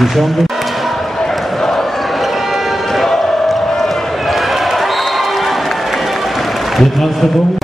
Ficando. Piętnasty punkt.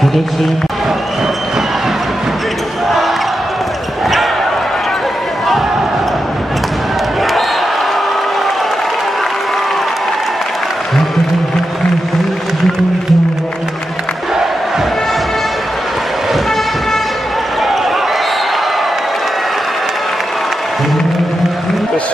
Serdecznie.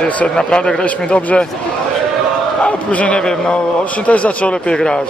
Jest, naprawdę graliśmy dobrze, a później nie wiem, no Olsztyn też zaczął lepiej grać.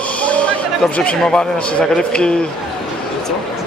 Dobrze przyjmowali nasze zagrywki,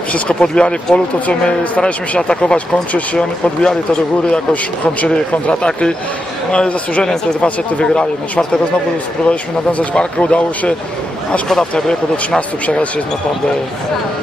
wszystko podbijali w polu, to co my staraliśmy się atakować, kończyć, oni podbijali to do góry, jakoś kończyli kontrataki. No i zasłużenie te dwa sety wygrali. No, czwartego znowu spróbowaliśmy nawiązać walkę, udało się, a szkoda w tej wieku do 13 przegrać jest naprawdę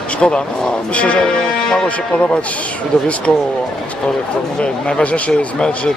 szkoda. No, myślę, że mogło się podobać widowisko, aczkolwiek to mówię, najważniejszy jest mecz, że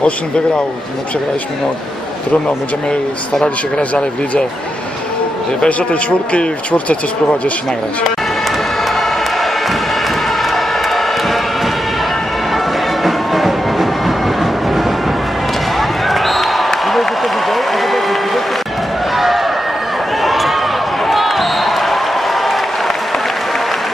Olsztyn wygrał, my przegraliśmy, no trudno, będziemy starali się grać dalej w lidze. Wejść do tej czwórki i w czwórce coś spróbować jeszcze nagrać.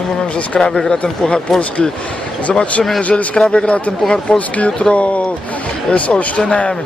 Wszyscy mówią, że Skrawy gra ten Puchar Polski. Zobaczymy, jeżeli Skrawy gra ten Puchar Polski jutro z Olsztynem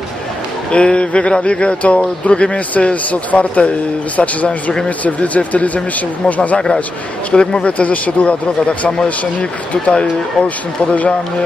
i wygra ligę, to drugie miejsce jest otwarte i wystarczy zająć drugie miejsce w lidze i w tej lidze można zagrać. Aczkolwiek mówię, to jest jeszcze długa droga. Tak samo jeszcze nikt tutaj Olsztyn podejrzewam nie,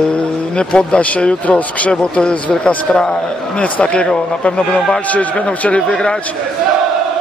yy, nie podda się jutro skrze, bo to jest wielka skra. Nic takiego. Na pewno będą walczyć, będą chcieli wygrać.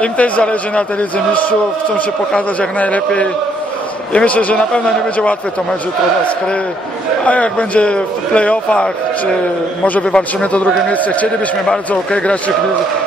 Im też zależy na tej lidze mistrzów, chcą się pokazać jak najlepiej. I myślę, że na pewno nie będzie łatwy to mecz jutro dla Skry. A jak będzie w playoffach, czy może wywalczymy to drugie miejsce, chcielibyśmy bardzo ok grać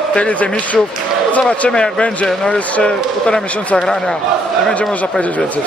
w tej lidze mistrzów. Zobaczymy jak będzie. No jeszcze półtora miesiąca grania. Nie będzie można powiedzieć więcej.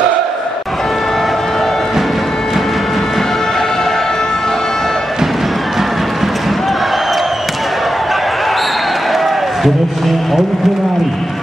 Good evening.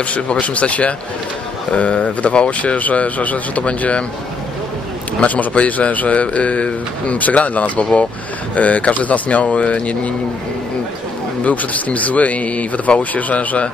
Pierwszy, po pierwszym secie e, wydawało się, że, że, że, że to będzie mecz, można powiedzieć, że, że yy, przegrany dla nas, bo, bo yy, każdy z nas miał, yy, nie, nie, był przede wszystkim zły i wydawało się, że, że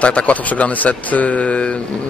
tak, tak łatwo przegrany set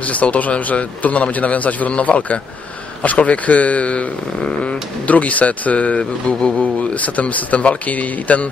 zostało to, że, że trudno nam będzie nawiązać wyrównaną walkę. Aczkolwiek drugi set był, był, był setem, setem walki i ten,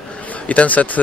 i ten set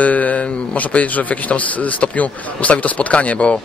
można powiedzieć, że w jakimś tam stopniu ustawił to spotkanie, bo,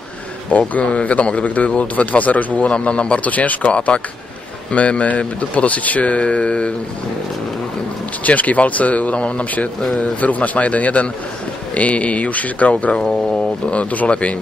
bo wiadomo, gdyby, gdyby było 2-0 już było nam, nam, nam bardzo ciężko, a tak my, my po dosyć e, ciężkiej walce udało nam się e, wyrównać na 1-1 i już się grało, grało dużo lepiej.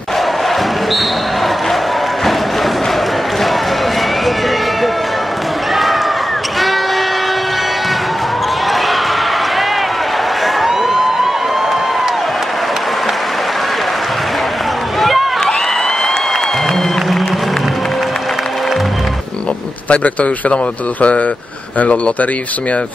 Tiebreak to już wiadomo, to trochę loterii w sumie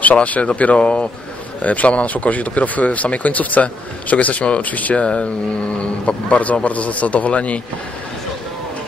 szala się dopiero przylała na naszą korzyść dopiero w, w samej końcówce, czego jesteśmy oczywiście mm, bardzo, bardzo zadowoleni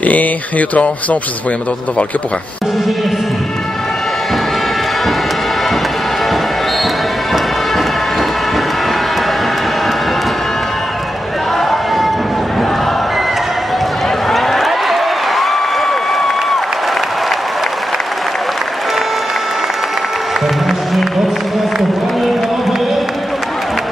i jutro znowu przystępujemy do, do walki o puchar.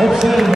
Zacznę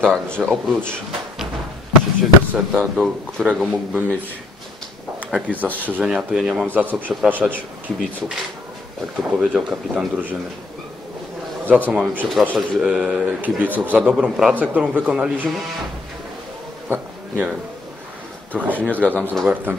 tak, że oprócz trzeciego seta, do którego mógłbym mieć jakieś zastrzeżenia, to ja nie mam za co przepraszać kibiców, jak to powiedział kapitan drużyny. Za co mamy przepraszać e, kibiców? Za dobrą pracę, którą wykonaliśmy? E, nie wiem. Trochę się nie zgadzam z Robertem.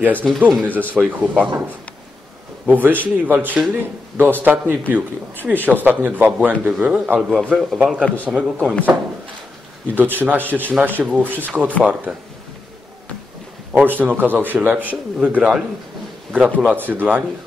Ja jestem dumny ze swoich chłopaków bo wyszli i walczyli do ostatniej piłki. Oczywiście ostatnie dwa błędy były, ale była walka do samego końca. I do 13-13 było wszystko otwarte. Olsztyn okazał się lepszy, wygrali. Gratulacje dla nich.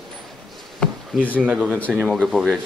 Nic innego więcej nie mogę powiedzieć.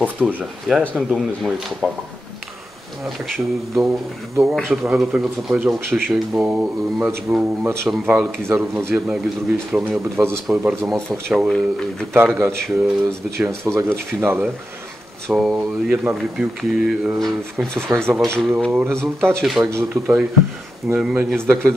Powtórzę, ja jestem dumny z moich chłopaków. Ja tak się do, dołączę trochę do tego, co powiedział Krzysiek, bo mecz był meczem walki zarówno z jednej, jak i z drugiej strony obydwa zespoły bardzo mocno chciały wytargać e, zwycięstwo, zagrać w finale, co jedna, dwie piłki e, w końcówkach zaważyły o rezultacie, także tutaj e, my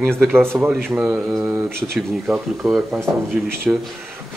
nie, zdeklasowaliśmy przeciwnika, tylko jak Państwo widzieliście,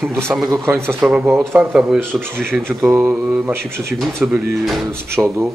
do samego końca sprawa była otwarta, bo jeszcze przy 10 to e, nasi przeciwnicy byli e, z przodu.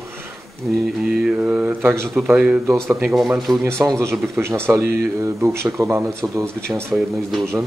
I, i e, także tutaj do ostatniego momentu nie sądzę, żeby ktoś na sali był przekonany co do zwycięstwa jednej z drużyn.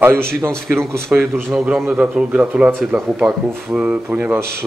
A już idąc w kierunku swojej drużyny, ogromne gratu- gratulacje dla chłopaków, ponieważ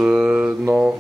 no,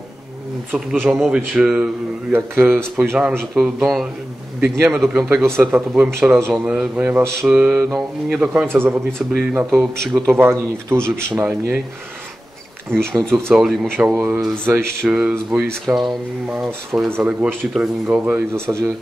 co tu dużo mówić, e, jak e, spojrzałem, że to do, biegniemy do piątego seta, to byłem przerażony, ponieważ e, no, nie do końca zawodnicy byli na to przygotowani, niektórzy przynajmniej. Już w końcówce Oli musiał zejść z boiska, ma swoje zaległości treningowe i w zasadzie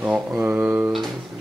no,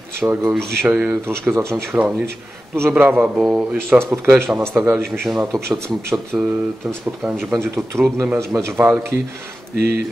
e, trzeba go już dzisiaj troszkę zacząć chronić. Duże brawa, bo jeszcze raz podkreślam, nastawialiśmy się na to przed, przed e, tym spotkaniem, że będzie to trudny mecz, mecz walki i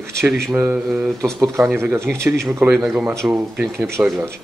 e, chcieliśmy to spotkanie wygrać. Nie chcieliśmy kolejnego meczu pięknie przegrać.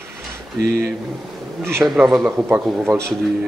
I dzisiaj brawa dla chłopaków, bo walczyli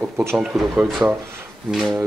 od początku do końca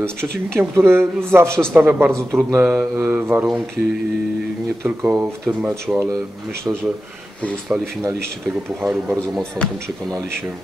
z przeciwnikiem, który zawsze stawia bardzo trudne warunki i nie tylko w tym meczu, ale myślę, że pozostali finaliści tego pucharu bardzo mocno o tym przekonali się e,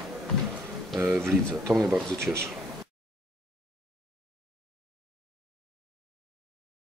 w lidze. To mnie bardzo cieszy.